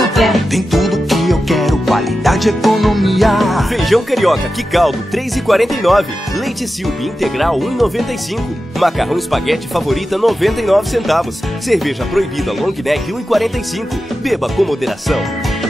super. É. Tem tudo que eu quero, qualidade e economia. Feijão carioca, que caldo, 3,49. Leite Silvia integral, 1,95. Macarrão espaguete favorita, 99 centavos. Cerveja proibida long neck, 1,45. Beba com moderação.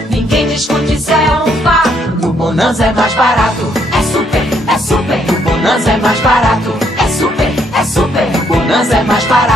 Ninguém discute, isso é um fato. No Bonanza é mais barato. É super, é super. No Bonanza é mais barato. É super, é super. Bonanza é mais barato.